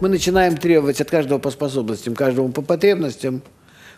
мы начинаем требовать от каждого по способностям, каждому по потребностям,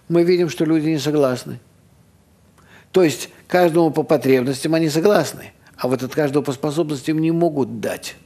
мы видим, что люди не согласны. То есть каждому по потребностям они согласны, а вот от каждого по способностям не могут дать.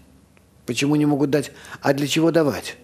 Почему не могут дать? А для чего давать?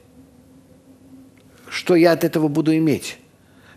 Что я от этого буду иметь?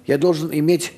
Я должен иметь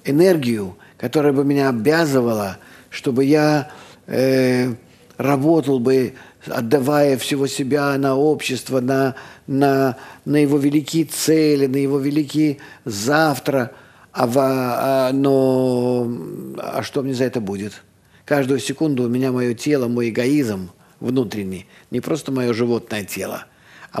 энергию, которая бы меня обязывала, чтобы я э, работал бы, отдавая всего себя на общество, на, на, на его великие цели, на его великие завтра. А, а, но а что мне за это будет? Каждую секунду у меня мое тело, мой эгоизм внутренний, не просто мое животное тело, а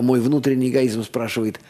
мой внутренний эгоизм спрашивает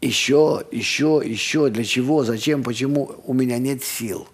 еще, еще, еще, для чего, зачем, почему у меня нет сил.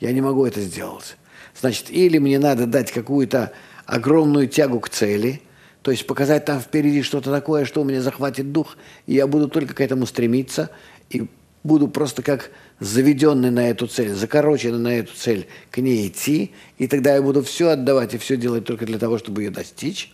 Я не могу это сделать. Значит, или мне надо дать какую-то огромную тягу к цели, то есть показать там впереди что-то такое, что у меня захватит дух, и я буду только к этому стремиться, и буду просто как заведенный на эту цель, закороченный на эту цель, к ней идти, и тогда я буду все отдавать и все делать только для того, чтобы ее достичь.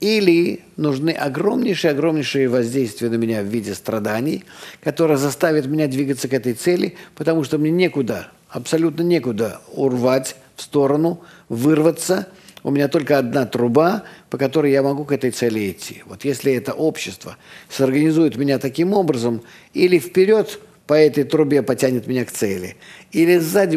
Или нужны огромнейшие-огромнейшие воздействия на меня в виде страданий, которые заставят меня двигаться к этой цели, потому что мне некуда, абсолютно некуда урвать в сторону, вырваться – у меня только одна труба, по которой я могу к этой цели идти. Вот если это общество сорганизует меня таким образом, или вперед по этой трубе потянет меня к цели, или сзади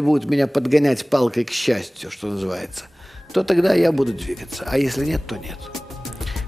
будет меня подгонять палкой к счастью, что называется, то тогда я буду двигаться. А если нет, то нет.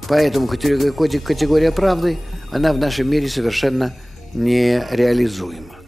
Поэтому категория, категория правды, она в нашем мире совершенно нереализуема.